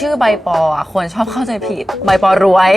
ชื่อใบปออะคนชอบเข้าใจผิด ใบปอรวย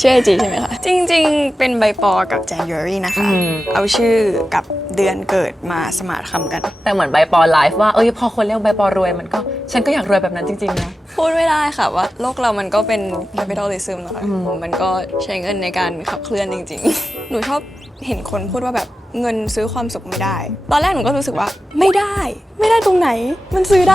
ชื่อไอจีใช่ไหมคะ จริงๆ เป็นใบปอกับ January นะคะ อืม เอาชื่อกับเดือนเกิดมาสมาร์ทคำกัน แต่เหมือนใบปอไลฟ์ว่าเอ้ยพอคนเรียกใบปอรวยมันก็ ฉันก็อยากรวยแบบนั้นจริงๆนะ พูดไม่ได้ค่ะว่าโลกเรามันก็เป็น capitalism นะคะมันก็ใช้เงินในการขับเคลื่อนจริง ๆ หนูชอบเห็นคนพูดว่าแบบเงินซื้อความสุขไม่ได้ ตอนแรกหนูก็รู้สึกว่าไม่ได้ ไม่ได้ตรงไหน มันซื้อไ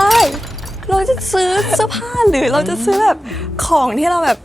ด้ เราจะซื้อเสื้อผ้าหรือเราจะซื้อแบบของที่เราแบบ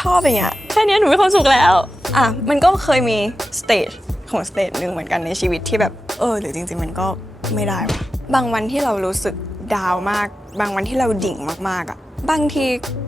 ชอบอย่างเงี้ยแค่เนี้ยหนูมีความสุขแล้ว อะ มันก็เคยมีสเตจของสเตจหนึ่งเหมือนกันในชีวิตที่แบบเออหรือจริง ๆ มันก็ไม่ได้ว่ะบางวันที่เรารู้สึกดาวน์มาก บางวันที่เราดิ่งมากๆอะบางที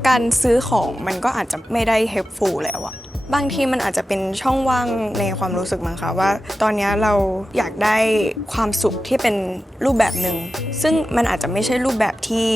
การซื้อของมันก็อาจจะไม่ได้ helpful แล้วอะ บางทีมันอาจจะเป็นช่องว่างในความรู้สึกมั้งคะว่า ตอนนี้เราอยากได้ความสุขที่เป็นรูปแบบหนึ่งซึ่งมันอาจจะไม่ใช่รูปแบบที่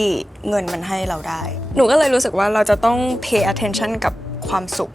เงินมันให้เราได้ หนูก็เลยรู้สึกว่าเราจะต้อง pay attention กับความสุข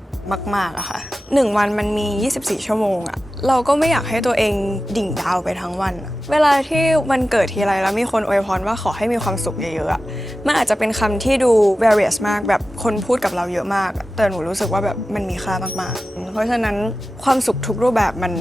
มากๆอะค่ะหนึ่งวันมันมี 24 ชั่วโมงอะ เราก็ไม่อยากให้ตัวเองดิ่งดาวไปทั้งวัน เวลาที่มันเกิดทีไรแล้วมีคนอวยพรว่าขอให้มีความสุขเยอะๆอะมันอาจจะเป็นคำที่ดู various มากแบบคนพูดกับเราเยอะมาก แต่หนูรู้สึกว่าแบบมันมีค่ามากๆ เพราะฉะนั้นความสุขทุกรูปแบบมัน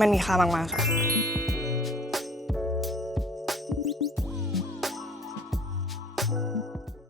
มันมีค่ามากๆค่ะ